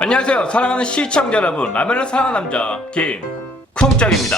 안녕하세요. 사랑하는 시청자 여러분. 라면을 사랑하는 남자 김쿵짝입니다.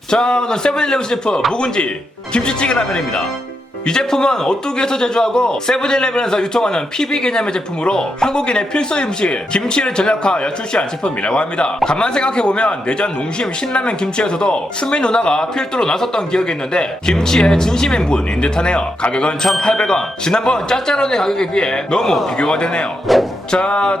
자 오늘 세븐일레븐 제품 묵은지 김치찌개 라면입니다 이 제품은 오뚜기에서 제조하고 세븐일레븐에서 유통하는 PB 개념의 제품으로 한국인의 필수 음식 김치를 전략화하여 출시한 제품이라고 합니다. 가만 생각해보면 내전 농심 신라면 김치에서도 수민 누나가 필두로 나섰던 기억이 있는데 김치의 진심인 분인 듯하네요. 가격은 1,800원. 지난번 짜짜로네 가격에 비해 너무 비교가 되네요. 자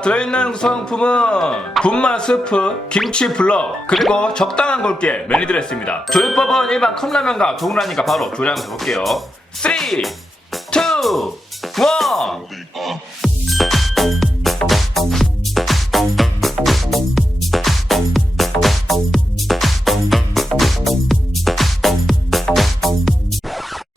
들어있는 구성품은 분말 스프, 김치 블럭 그리고 적당한 굵기의 면이 들어있습니다. 조리법은 일반 컵라면과 동일하니까 바로 조리하면서 볼게요. 3, 2, 1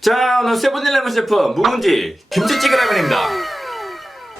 자 오늘 세븐일레븐 제품 묵은지 김치찌개 라면입니다.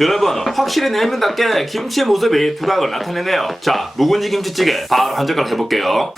여러분 확실히 냉면답게 김치의 모습이 두각을 나타내네요. 자 묵은지 김치찌개 바로 한 젓가락 해볼게요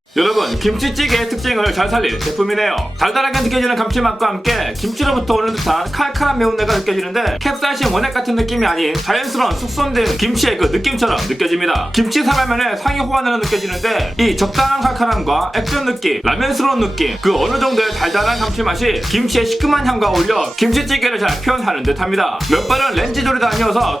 여러분 김치찌개의 특징을 잘 살린 제품이네요. 달달하게 느껴지는 감칠맛과 함께 김치로부터 오는 듯한 칼칼한 매운내가 느껴지는데 캡사이신 원액 같은 느낌이 아닌 자연스러운 숙성된 김치의 그 느낌처럼 느껴집니다. 김치 사라면의 상위 호환으로 느껴지는데 이 적당한 칼칼함과 액젓 느낌 라면스러운 느낌 그 어느 정도의 달달한 감칠맛이 김치의 시큼한 향과 어울려 김치찌개를 잘 표현하는 듯합니다. 면발은 렌즈 조리도 아니어서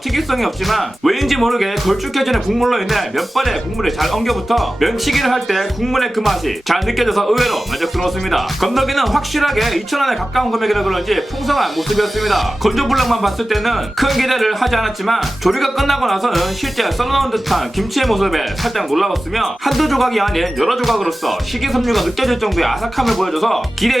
특이성이 없지만 왜인지 모르게 걸쭉해지는 국물로 인해 면발에 국물이 잘 엉겨붙어 면치기를 할 때 국물 의 그 맛이 잘 느껴져서 의외로 만족스러웠습니다. 건더기는 확실하게 2,000원에 가까운 금액이라 그런지 풍성한 모습이었습니다. 건조블럭만 봤을 때는 큰 기대를 하지 않았지만 조리가 끝나고 나서는 실제 썰어놓은 듯한 김치의 모습에 살짝 놀라웠으며 한두 조각이 아닌 여러 조각으로서 식이섬유가 느껴질 정도의 아삭함을 보여줘서 기대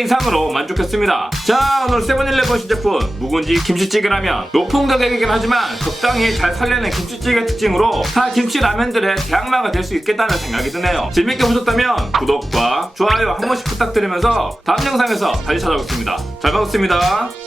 이상으로 만족했습니다. 자 오늘 세븐일레븐 신제품 묵은지 김치찌개라면 높은 가격이긴 하지만 적당히 잘 살려낸 김치찌개 특징으로 타 김치 라면들의 대항마가 될 수 있겠다는 생각이 드네요. 재밌게 보셨다 면 구독과 좋아요 한 번씩 부탁드리면서 다음 영상에서 다시 찾아오겠습니다. 잘 먹었습니다.